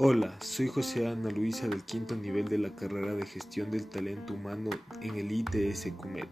Hola, soy José Ana Luisa del quinto nivel de la carrera de gestión del talento humano en el ITS CUMET.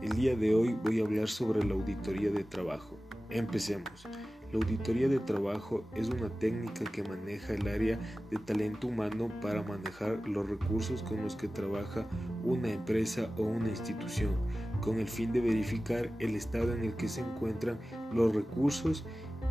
El día de hoy voy a hablar sobre la auditoría de trabajo. Empecemos. La auditoría de trabajo es una técnica que maneja el área de talento humano para manejar los recursos con los que trabaja una empresa o una institución, con el fin de verificar el estado en el que se encuentran los recursos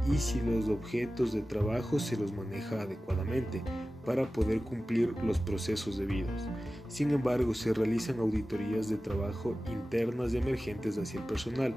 y si los objetos de trabajo se los maneja adecuadamente para poder cumplir los procesos debidos. Sin embargo, se realizan auditorías de trabajo internas y emergentes hacia el personal.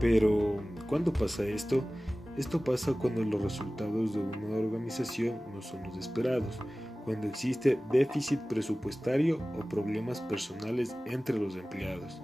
Pero, ¿cuándo pasa esto? Esto pasa cuando los resultados de una organización no son los esperados, cuando existe déficit presupuestario o problemas personales entre los empleados.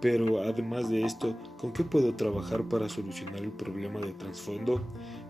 Pero además de esto, ¿con qué puedo trabajar para solucionar el problema de trasfondo?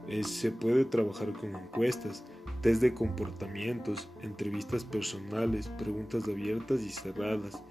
Eh, se puede trabajar con encuestas, test de comportamientos, entrevistas personales, preguntas abiertas y cerradas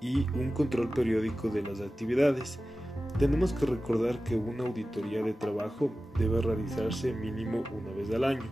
y un control periódico de las actividades. Tenemos que recordar que una auditoría de trabajo debe realizarse mínimo una vez al año.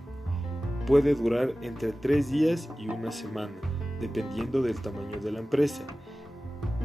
Puede durar entre tres días y una semana, dependiendo del tamaño de la empresa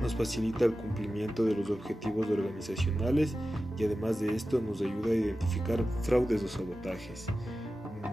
nos facilita el cumplimiento de los objetivos organizacionales y además de esto nos ayuda a identificar fraudes o sabotajes.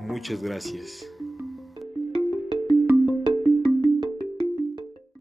Muchas gracias.